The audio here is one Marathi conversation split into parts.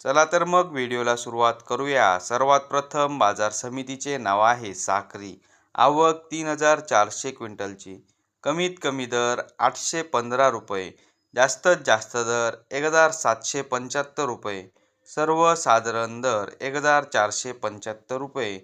चला तर मग व्हिडिओला सुरुवात करूया. सर्वात प्रथम बाजार समितीचे नाव आहे साखरी. आवक तीन हजार चारशे क्विंटलची. कमीत कमी दर आठशे पंधरा रुपये. जास्तीत जास्त दर एक हजार सातशे पंच्याहत्तर रुपये. सर्वसाधारण दर एक हजार चारशे पंच्याहत्तर रुपये.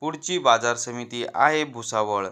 पुढची बाजार समिती आहे भुसावळ.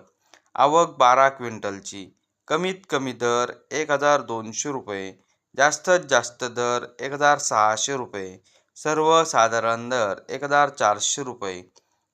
आवक बारा क्विंटलची. कमीत कमी दर एक हजार दोनशे रुपये. जास्तीत जास्त दर एक हजार सहाशे रुपये. सर्वसाधारण दर एक हजार चारशे रुपये.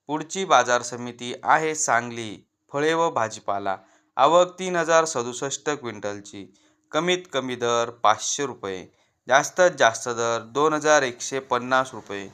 पुढची बाजार समिती आहे सांगली. फळे व भाजीपाला. आवक तीन हजार सदुसष्ट क्विंटलची. कमीत कमी दर पाचशे रुपये. जास्तीत जास्त दर दोन हजार एकशे पन्नास रुपये.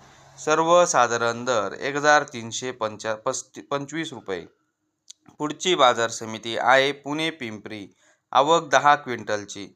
सर्वसाधारण दर एक हजार तीनशे पंचा पस्ती पंचवीस रुपये. पुढची बाजार समिती आहे पुणे पिंपरी. आवक दहा क्विंटलची.